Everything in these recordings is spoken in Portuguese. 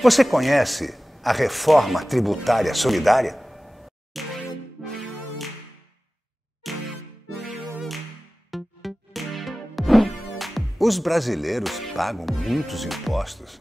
Você conhece a reforma tributária solidária? Os brasileiros pagam muitos impostos.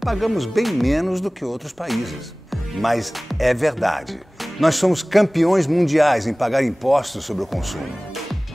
Pagamos bem menos do que outros países. Mas é verdade. Nós somos campeões mundiais em pagar impostos sobre o consumo.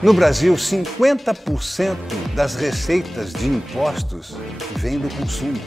No Brasil, 50% das receitas de impostos vêm do consumo.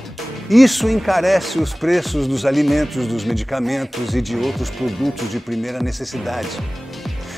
Isso encarece os preços dos alimentos, dos medicamentos e de outros produtos de primeira necessidade.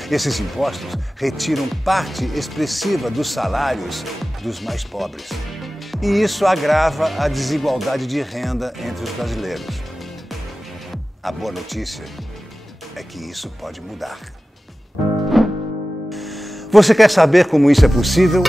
Esses impostos retiram parte expressiva dos salários dos mais pobres. E isso agrava a desigualdade de renda entre os brasileiros. A boa notícia é que isso pode mudar. Você quer saber como isso é possível?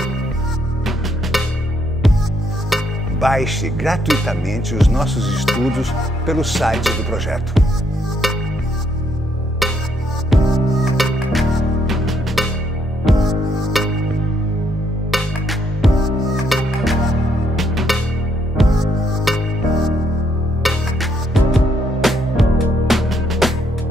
Baixe gratuitamente os nossos estudos pelo site do projeto.